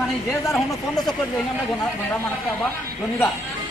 মানে যে যার মানে হনো পনেরো চক্কর দিয়ে আমরা গোনা গোনা মানুষ বা গনিবা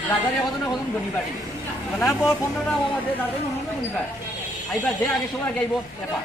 রাজার কত না কত গনিবা মানে পর পনেরোটা বাবা যে যাদের হনো আইবা যে আগে সময় গাইব এপা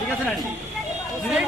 ঠিক আছে না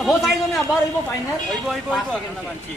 হো চাইজনে আবার হইব ফাইনাল হইব হইব হইব মানছি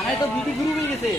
আনাই তো দুটি গুরু হয়ে গেছে।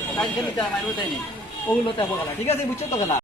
ওগুলোতে খেলা ঠিক আছে বুঝছ তো খেলা?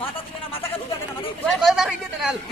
মাথা তুলে না মাথা কাটু না মাথা তুলে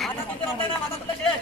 মাথা তুলে না মাথা তুলে শেষ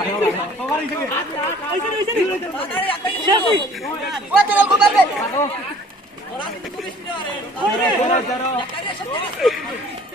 মারো যাবে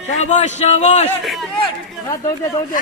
শাবাশ শাবাশ হ্যাঁ দৌড়ে দৌড়ে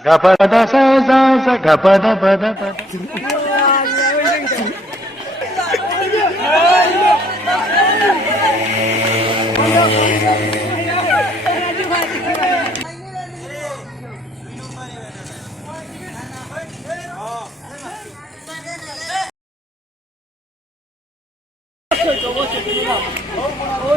Gapada sa sa sa gapada pada pada.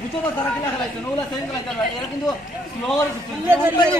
পাঁচ থেকে ইনকো বুঝছ তো তারা কিনা খেলাইছে ওগুলা সেম খেলাইছে না এরা কিন্তু স্লো করে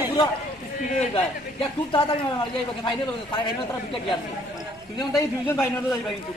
পুরো স্পিডে যায় ইয়া খুব তাড়াতাড়ি মারা যাইবা ফাইনাল ফাইনাল তারা দুইটা গিয়ে আছে তুমি তাই দুইজন ফাইনালে যাইবা কিন্তু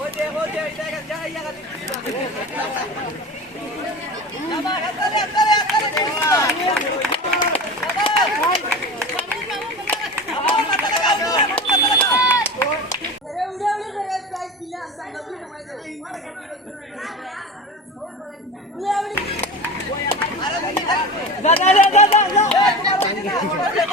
ওই ওই জায়গা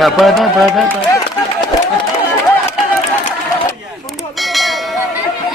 Gapada pada pada.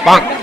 Bang.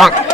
fuck?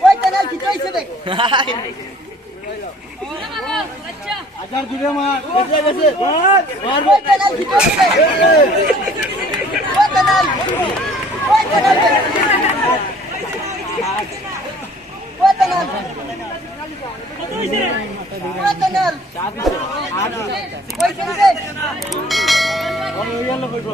ওই চ্যানেল খিচাইছে দেখ Bang.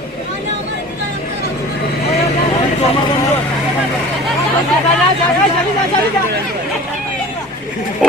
Oh no. Bang. Gapada sa sa sa gapada pada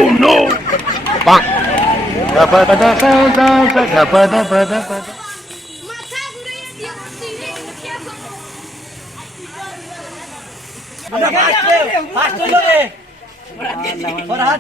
pada. মাথা ঘুরাইয়া দিয়ে দিলে মুখিয়া ফার্স্ট হলো রে ফরহাদ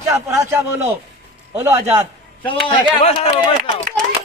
শাহ ফরহাদ বলো বলো আজাদ সবাই